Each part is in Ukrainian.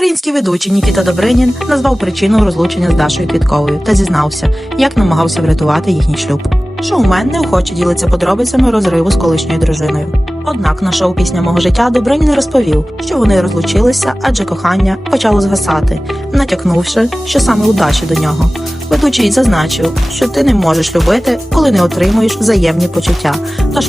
Український ведучий Нікіта Добринін назвав причину розлучення з Дашою Квітковою та зізнався, як намагався врятувати їхній шлюб. Шоумен неохоче ділиться подробицями розриву з колишньою дружиною. Однак на шоу пісня мого життя Добринін розповів, що вони розлучилися, адже кохання почало згасати, натякнувши, що саме удачі до нього. Ведучий зазначив, що ти не можеш любити, коли не отримуєш взаємні почуття. Тож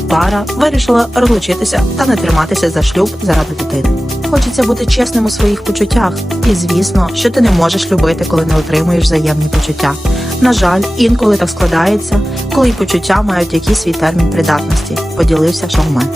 пара вирішила розлучитися та не триматися за шлюб заради дитини. Хочеться бути чесним у своїх почуттях, і звісно, що ти не можеш любити, коли не отримуєш взаємні почуття. На жаль, інколи так складається, коли й почуття мають якийсь свій термін придатності, поділився шоумен.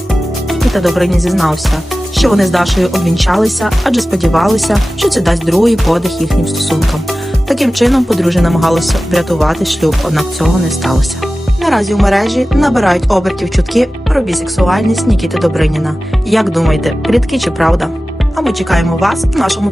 Нікіта Добрині зізнався, що вони з Дашою обвінчалися, адже сподівалися, що це дасть другий подих їхнім стосункам. Таким чином, подружжя намагалося врятувати шлюб, однак цього не сталося. Наразі у мережі набирають обертів чутки про бісексуальність Нікіти Добриніна. Як думаєте, плітки чи правда? А ми чекаємо вас в нашому